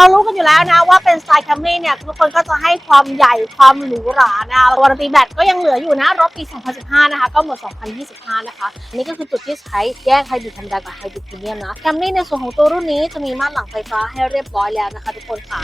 เรารู้กันอยู่แล้วนะว่าเป็นสไตล์แคมรี่เนี่ยทุกคนก็จะให้ความใหญ่ความหรูหรานะวารันตีแบตก็ยังเหลืออยู่นะรถปี 2015 นะคะ ก็หมด 2025 นะคะอันนี้ก็คือจุดที่ใช้แยกไฮบริดธรรมดากับไฮบริดพรีเมียมนะแคมรี่ในส่วนของตัวรุ่นนี้จะมีม่านหลังไฟฟ้าให้เรียบร้อยแล้วนะคะ ทุกคนค่ะ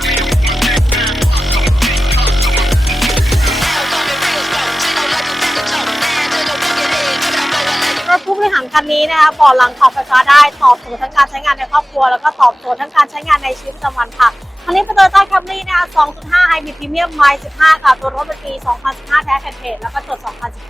คันนี้นะคะเบาะหลังขับไฟฟ้าได้ตอบโจทย์ทั้งการใช้งานในครอบครัว แล้วก็ตอบโจทย์ทั้งการใช้งานในชีวิตประจำวันค่ะ คันนี้เป็นโตโยต้าแคมรี่นะคะ 2.5 Hybrid Premium ไมล์15 ค่ะ ตัวรถเป็นปี 2015 แท้แคเทนแล้วก็จด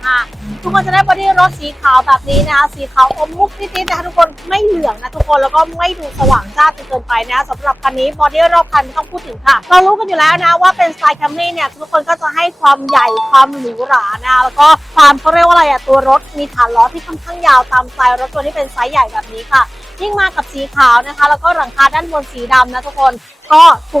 2015 ทุกคนจะได้บอดี้รถสีขาวแบบนี้นะคะ สีขาวอมมุกนิดๆนะคะทุกคนไม่เหลืองนะทุกคน แล้วก็ไม่ดูสว่างจ้าจนเกินไปนะสำหรับคันนี้บอดี้รอบคันไม่ต้องพูดถึงค่ะ เรารู้กันอยู่แล้วนะว่าเป็นสไตล์แคมรี่เนี่ยทุกคนก็จะให้ความใหญ่ความหรูหรานะแล้วก็ความเขาเรียกว่าอะไรอะตัวรถมีฐานล้อที่ค่อนข้างยาวตามสไตล์รถตัวที่เป็นไซส์ใหญ่แบบนี้ค่ะยิ่งมากับสีขาวนะคะ แล้วก็หลังคาด้านบนสีดำนะทุกคน ก็ถู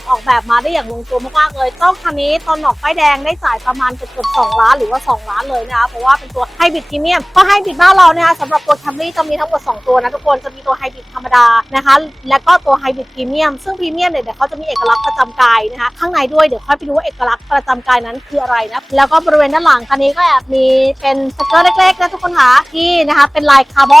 กออกแบบมาได้อย่างลงตัวมากๆเลยเจ้าคันนี้ตอนออกป้ายแดงได้จ่ายประมาณเกือบๆ2ล้านหรือว่า 2 ล้านเลยนะคะเพราะว่าเป็นตัวไฮบริดพรีเมียมเพราะไฮบริดบ้านเรานะคะสำหรับตัวแคมรี่จะมีทั้งหมด 2 ตัวนะทุกคนจะมีตัวไฮบริดธรรมดานะคะ แล้วก็ตัวไฮบริดพรีเมียมซึ่งพรีเมียมเนี่ยเดี๋ยวเขาจะมีเอกลักษณ์ประจำกายนะคะข้างในด้วยเดี๋ยวค่อยไปดูว่าเอกลักษณ์ประจำกายนั้นคืออะไรนะแล้วก็บริเวณด้านหลังคันนี้ก็แอบมีเป็นสกเกอร์เล็กๆนะทุกคนค่ะที่นะคะเป็นลายคาร์บอ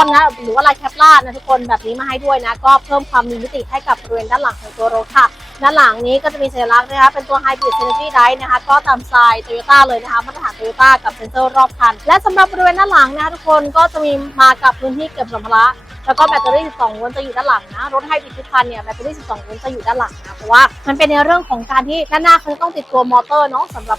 นนะหรือว่าลายแคปลาร์นะทุกคนแบบนี้มาให้ด้วยนะก็เพิ่มความมีมิติให้กับบริเวณด้านหลังของตัวรถค่ะ ด้านหลังนี้ก็จะมีสัญลักษณ์นะคะ เป็นตัว Hybrid Synergy Drive นะคะ ก็ตามสไตล์ Toyota เลยนะคะ มาตรฐาน Toyota กับเซ็นเซอร์รอบคัน และสำหรับบริเวณด้านหลังนะคะทุกคนก็จะมีมากับพื้นที่เก็บสัมภาระ แล้วก็แบตเตอรี่ 12 โวลต์จะอยู่ด้านหลังนะ รถไฮบริดทุกคันเนี่ยแบตเตอรี่ 12 โวลต์จะอยู่ด้านหลังนะ เพราะว่ามันเป็นในเรื่องของการที่ด้านหน้าเขาจะต้องติดตัวมอเตอร์เนาะสำหรับ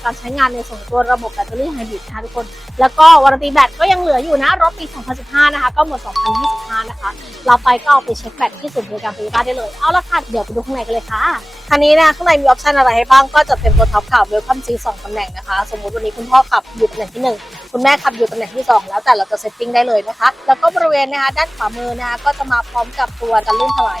การใช้งานในส่วนตัวระบบแบตเตอรี่ไฮบริดนะคะทุกคน แล้วก็วารันตีแบตก็ยังเหลืออยู่นะ รถปี 2015 นะคะ ก็หมด 2025 นะคะ เราไปก็เอาไปเช็คแบตที่ศูนย์บริการโตโยต้าได้เลย เอาละค่ะ เดี๋ยวไปดูข้างในกันเลยค่ะคันนี้นะข้างในมีออปชันอะไรให้บ้างก็จะเต็มตัวท็อปขับเวลคัมซีสองตำแหน่งนะคะ สมมติวันนี้คุณพ่อขับอยู่ตำแหน่งที่หนึ่ง คุณแม่ขับอยู่ตำแหน่งที่สองแล้วแต่เราจะเซตติ้งได้เลยนะคะ แล้วก็บริเวณนะคะด้านขวามือนะคะก็จะมาพร้อมกับตัวกันลื่นถลาย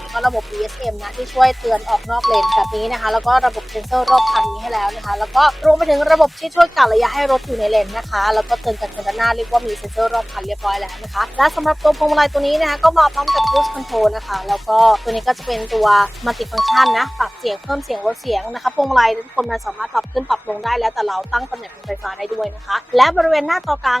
แล้วก็ระบบ ESM นะที่ช่วยเตือนออกนอกเลนแบบนี้นะคะ แล้วก็ระบบเซ็นเซอร์รอบคันนี้ให้แล้วนะคะ แล้วก็รวมไปถึงระบบที่ช่วยกะระยะให้รถอยู่ในเลนนะคะ แล้วก็เตือนกันชนด้านหน้าเรียกว่ามีเซ็นเซอร์รอบคันเรียบร้อยแล้วนะคะ และสำหรับตัวพวงมาลัยตัวนี้นะคะก็มาพร้อมกับ cruise control นะคะ แล้วก็ตัวนี้ก็จะเป็นตัว multi function นะปรับเสียงเพิ่มเสียงลดเสียงนะคะพวงมาลัยทุกคนมันสามารถปรับขึ้นปรับลงได้แล้วแต่เราตั้งตำแหน่งไฟฟ้าได้ด้วยนะคะ และบริเวณหน้าาจอกลาง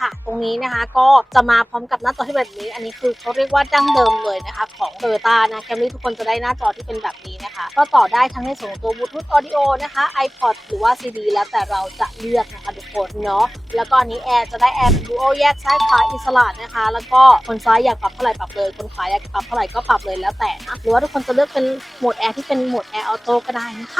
ค่ะ ตรงนี้นะคะ ก็จะมาพร้อมกับหน้าจอที่แบบนี้ อันนี้คือเขาเรียกว่าดั้งเดิมเลยนะคะ ของ Toyota นะแคมรี่ทุกคนจะได้หน้าจอที่เป็นแบบนี้นะคะ ก็ต่อได้ทั้งในส่วนของตัว Bluetooth Audio นะคะ iPod หรือว่า CD แล้วแต่เราจะเลือกนะคะทุกคนเนาะแล้วก็อันนี้แอร์จะได้แอร์เป็น Dual แยกซ้ายขวาอิสระนะคะ แล้วก็คนซ้ายอยากปรับเท่าไหร่ปรับเลยคนขวาอยากปรับเท่าไหร่ก็ปรับเลยแล้วแต่นะหรือว่าทุกคนจะเลือกเป็นโหมดแอร์ที่เป็นโหมดแอร์ออโต้ก็ได้นะค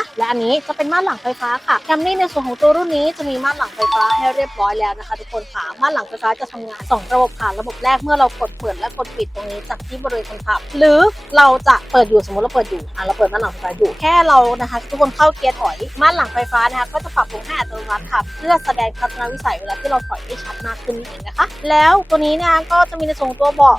ะและอันนี้จะเป็นม่านหลังไฟฟ้าค่ะแคมรี่ในส่วนของตัวรุ่นนี้จะมีม่านหลังไฟฟ้าให้เรียบร้อยแล้วนะคะทุกคนค่ะม่านหลังไฟฟ้าจะทำงาน 2 ระบบค่ะ ระบบแรกเมื่อเรากดเปิดและกดปิดตรงนี้จากที่บริเวณคนขับ หรือเราจะเปิดอยู่สมมติเราเปิดอยู่อะเราเปิดม่านหลังไฟฟ้าอยู่แค่เรานะคะ ทุกคนเข้าเกียร์ถอยม่านหลังไฟฟ้านะคะก็จะปรับลงให้อัตโนมัติค่ะเพื่อแสดงทัศนวิสัยเวลาที่เราถอยได้ชัดมากขึ้นนั่เองนะคะ แล้วตัวนี้นะคะก็จะมีในส่วนของตัวเบาะ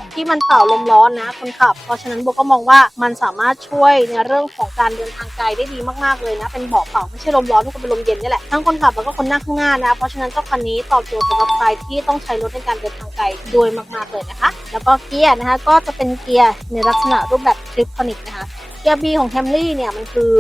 ที่มันเป่าลมร้อนนะคนขับ เพราะฉะนั้นโบก็มองว่ามันสามารถช่วยในเรื่องของการเดินทางไกลได้ดีมากๆเลยนะเป็นเบาะเป่าไม่ใช่ลมร้อนทุกคนเป็นลมเย็นนี่แหละทั้งคนขับแล้วก็คนนั่งข้างหน้านะเพราะฉะนั้นเจ้าคันนี้ตอบโจทย์สำหรับใครที่ต้องใช้รถในการเดินทางไกลโดยมากๆเลยนะคะ แล้วก็เกียร์นะคะก็จะเป็นเกียร์ในลักษณะรูปแบบทริปทอนิกนะคะเกียร์ B ของ Camry เนี่ยมันคือ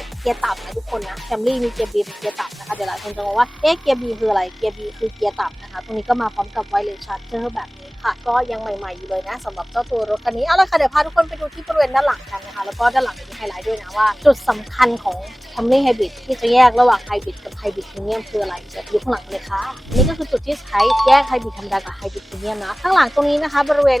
เกียร์ต่ำนะทุกคนนะ Camry มีเกียร์ B เป็นเกียร์ต่ำนะคะเดี๋ยวหลายคนจะงงว่าเอ๊ะเกียร์ B คืออะไรเกียร์ B คือเกียร์ต่ำนะคะตรงนี้ก็มาพร้อมกับไวเลสชาร์เจอร์แบบนี้ค่ะ ก็ยังใหม่ๆอยู่เลยนะสำหรับเจ้าตัวรถคันนี้เอาละค่ะเดี๋ยวพาทุกคนไปดูที่บริเวณด้านหลังกันนะคะแล้วก็ด้านหลังมีไฮไลท์ด้วยนะว่า จุดสำคัญของ Camry Hybrid ที่จะแยกระหว่าง Hybrid กับ Hybrid Premium คืออะไรเดี๋ยวไปดูข้างหลังเลยค่ะนี่ก็คือจุดที่ใช้แยก Hybrid ธรรมดากับ Hybrid Premium นะข้างหลังตรงนี้นะคะ บริเวณ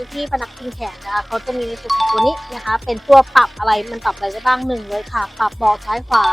ที่พนักพิงแขนนะคะเขาจะมีในส่วนของตัวนี้นะคะ เป็นตัวปรับอะไรมันปรับอะไรได้บ้างหนึ่งเลยค่ะ ปรับเบาะซ้ายขวา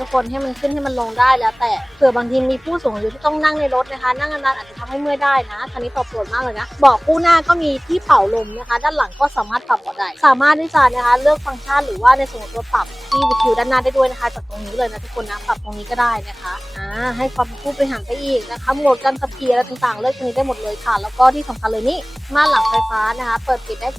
ทุกคนให้มันขึ้นให้มันลงได้แล้วแต่เผื่อบางทีมีผู้สูงอายุที่ต้องนั่งในรถนะคะ นั่งนานๆอาจจะทำให้เมื่อยได้นะคันนี้ตอบโจทย์มากเลยนะเบาะคู่หน้าก็มีที่เป่าลมนะคะ ด้านหลังก็สามารถปรับเบาะได้ สามารถที่จะนะคะเลือกฟังก์ชันหรือว่าในส่วนของตัวปรับที่วิทยุด้านหน้าได้ด้วยนะคะจากตรงนี้เลยนะทุกคนนะปรับตรงนี้ก็ได้นะคะอ่าให้ความผู้บริหารไปอีกนะคะโหมดการขับขี่อะไรต่างๆ เลือกตรงนี้ได้หมดเลยค่ะ แล้วก็ที่สำคัญเลยนี่ม่านหลังไฟฟ้านะคะ เปิดปิดได้จ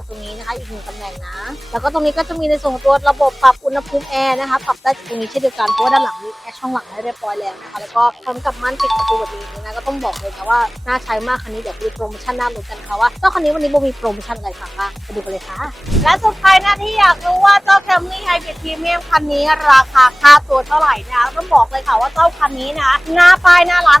ากตรงนี้นะคะอีกหนึ่งตำแหน่งนะ แล้วก็ตรงนี้ก็จะมีในส่วนของตัวระบบปรับอุณหภูมิแอร์นะคะปรับได้จากตรงนี้เช่นเดียวกันเพราะว่าด้านหลังมีแอร์ ช่องหลังให้เรียบร้อยแล้วนะคะแล้วก็พร้อมกับม่านปิดประตูแบบนี้นะก็ต้องบอกเลยนะว่าน่าใช้มากคันนี้เดี๋ยวไปดูโปรโมชั่นหน้ารถกันค่ะว่าเจ้าคันนี้วันนี้โบมีโปรโมชั่นอะไรฝากบ้างไปดูกันเลยค่ะ และสุดท้ายนะที่อยากรู้ว่าเจ้า Camry Hybrid Premium คันนี้ราคาค่าตัวเท่าไหร่นะคะต้องบอกเลยค่ะว่าเจ้าคันนี้นะหน้าป้ายหน้าร้าน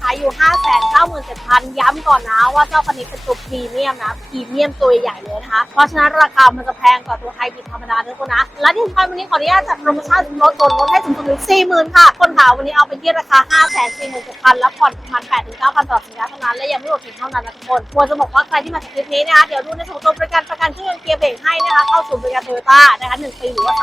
ขายอยู่ 5 9 7 0 0 0ย้ำก่อนนะว่าเจ้าคันนี้เป็นตัวพรีเมียมนะพรีเมียมตัวใหญ่เลยนะคะเพราะฉะนั้นราคามันจะแพงกว่าตัวไฮบริดธรรมดาทุกคนนะและที่สำคัญวันนี้ขออนุญาตจัดโปรโมชั่นลดส่วนลดให้สุดถึง40,000ค่ะคนขาววันนี้เอาไปที่ราคา 5 4 7 0 0 0 แล้วผ่อนประมาณ8 9 0 0 0ต่อสัญญาเท่านั้น และยังไม่หมดเพียงเท่านั้นนะทุกคนควรจะบอกว่าใครที่มาจากคลิปนี้นะคะ เดี๋ยวดูในส่วนของบริการประกันเครื่องยนต์เกียร์เบรกให้นะคะ เข้าสู่บริการโตโยต้านะคะ1ปีหรือว่า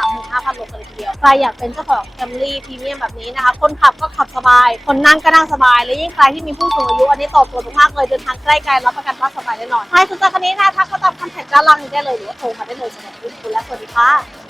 35,000โลกันเลยทีเดียว ใครอยากเป็นเจ้าของ Camry พรีเมียมแบบนี้นะคะ คนขับก็ขับสบาย คนนั่งก็นั่งสบาย และยิ่งใครที่มีผู้สูงอายุอันนี้ตอบโจทย์มากๆเลยเดินทางใกล้ไกลรับประกันว่าสบายแน่นอนใครสนใจคันนี้นะคะทักเข้าตามคอนแทคด้านล่างนี้ได้เลยหรือว่าโทรมาได้เลยสำหรับคุณและสวัสดีค่ะ